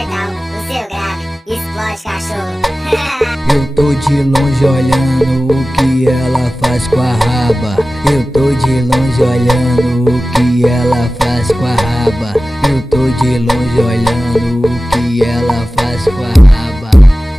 o seu grave explode cachorro. Eu tô de longe olhando o que ela faz com a raba. Eu tô de longe olhando o que ela faz com a raba. Eu tô de longe olhando o que ela faz com a raba.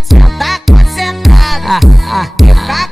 Cê tá concentrada, Ah, ah, fica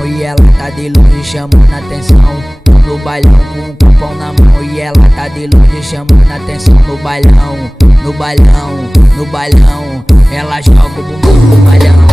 mão e ela tá de longe chamando atenção. No bailão com o cupom na mão e ela tá de longe chamando atenção no bailão, no bailão, no bailão. Ela joga o bumbum no bailão,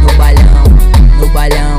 no bailão, no bailão.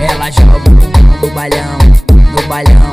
Ela joga o bumbum no bailão, no bailão,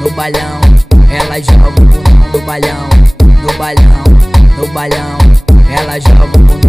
no bailão. Ela joga o bumbum no bailão, no bailão, no bailão. Ela joga o bumbum.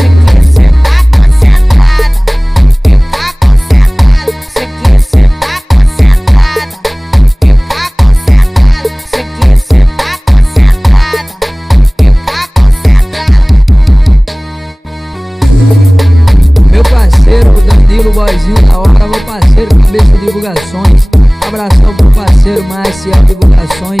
Meu parceiro, Danilo Boizinho da hora, meu parceiro, cabeça divulgações. Abração pro parceiro Marcial Divulgações,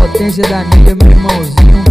potência da mídia, meu irmãozinho.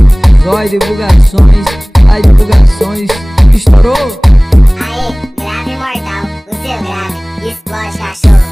Zói Divulgações, Ai Divulgações, estourou! Aê, grave mortal, o seu grave explode cachorro.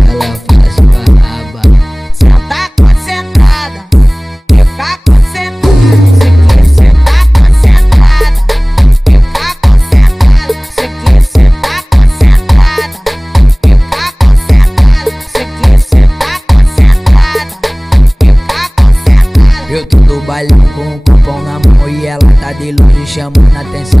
De longe chamando atenção.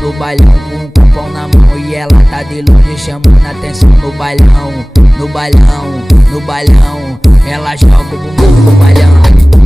No bailão com o cupom na mão e ela tá de longe chamando atenção no bailão, no bailão, no bailão. Ela joga o bumbum no bailão,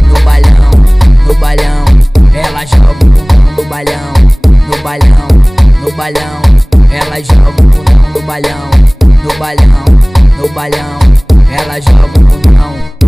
no bailão, no bailão. Ela joga o bumbum no bailão, no bailão, no bailão. Ela joga o bumbum no bailão, no bailão, no bailão. Ela joga o bumbum.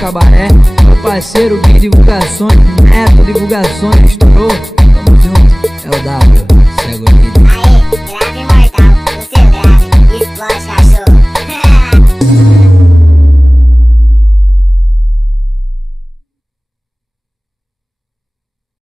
Cabaré. Meu parceiro Gui Divulgações, Neto Divulgações, estourou. Tamo junto, é o W, cego líder.